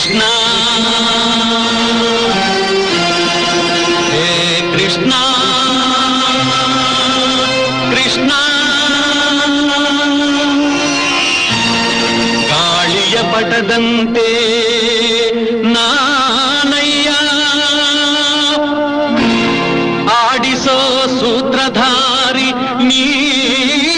कृष्ण। हे कृष्ण। कृष्णा। काळ्यपटदन्ते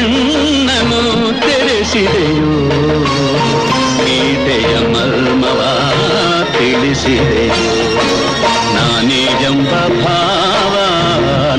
ಕಣ್ಣನು ತೆರೆಸಿದೆಯೋ ಗೀತೆಯ ಮರ್ಮವ ತಿಳಿಸಿದೆಯೋ ನಾನೇ ಎಂಬ ಭಾವ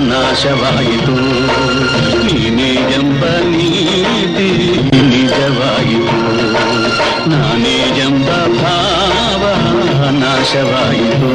ನಾಶವಾಯಿತು ನೀನೇ ಎಂಬ ನೀತಿ ನಿಜವಾಯಿತು ನಾನೇ ಎಂಬ ಭಾವ ನಾಶವಾಯಿತು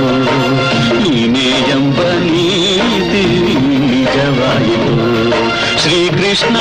ನೀನೇ ಎಂಬ ನೀತಿ ನಿಜವಾಯಿತು ಶ್ರೀಕೃಷ್ಣ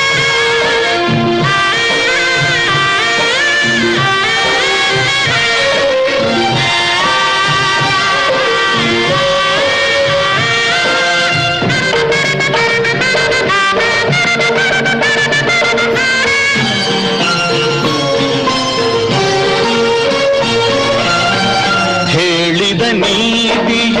ನೀತಿಯ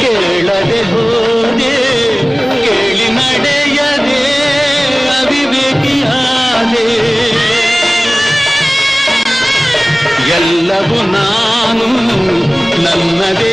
ಕೇಳದೆ ಹೋದೆ ಕೇಳಿ ನಡೆಯದೆ ಅವಿವೇಕಿಯಾದೆ ಎಲ್ಲವೂ ನಾನು ನನ್ನದೇ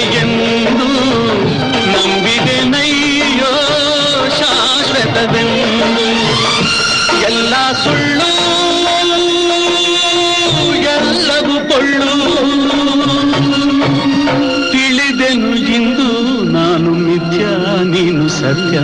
ನೀನು ಸತ್ಯ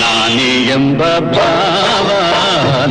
ನಾನೇ ಎಂಬ ಭಾವ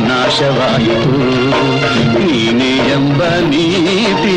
ನಾಶವಾಯಿತು ನೀನೇ ಎಂಬ ನೀತಿ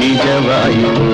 ನಿಜವಾಯಿತು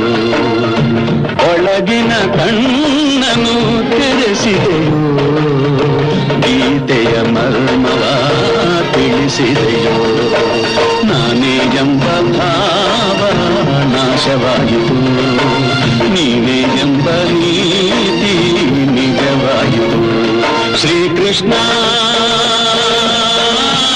ಒಳಗಿನ ಕಣ್ಣನು ತೆರೆಸಿದೆಯೋ ಗೀತೆಯ ಮರ್ಮವ ತಿಳಿಸಿದೆಯೋ ನಾನೇ ಎಂಬ ಭಾವ ನಾಶವಾಯಿತು ನೀನೇ ಎಂಬ ನೀತಿ Krishna.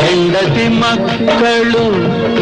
ಹೆಂಡತಿ ಮಕ್ಕಳು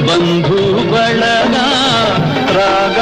ಬಂಧು ಬಳಗ ರಾಗ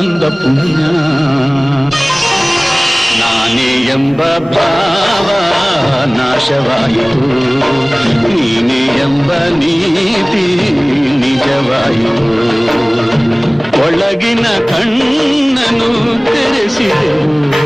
ತಂದ ಪುಣ್ಯ. ನಾನೇ ಎಂಬ ಭಾವ ನಾಶವಾಯಿತು. ನೀನೇ ಎಂಬ ನೀತಿ ನಿಜವಾಯಿತು. ಒಳಗಿನ ಕಣ್ಣನು ತೆರೆಸಿದೆವು.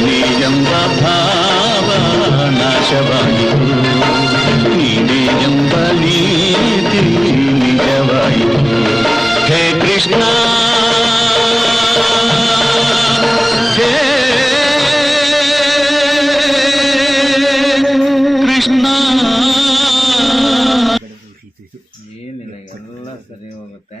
ಏನಿಲ್ಲ, ಎಲ್ಲ ಸರಿ ಹೋಗುತ್ತೆ.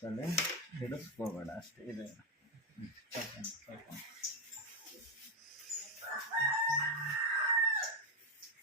ತಲೆ ಅಷ್ಟೇ ಇದೆ.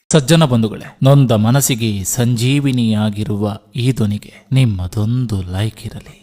ಸಜ್ಜನ ಬಂಧುಗಳೇ, ನೊಂದ ಮನಸ್ಸಿಗೆ ಸಂಜೀವಿನಿಯಾಗಿರುವ ಈ ಧ್ವನಿಗೆ ನಿಮ್ಮದೊಂದು ಲೈಕ್ ಇರಲಿ.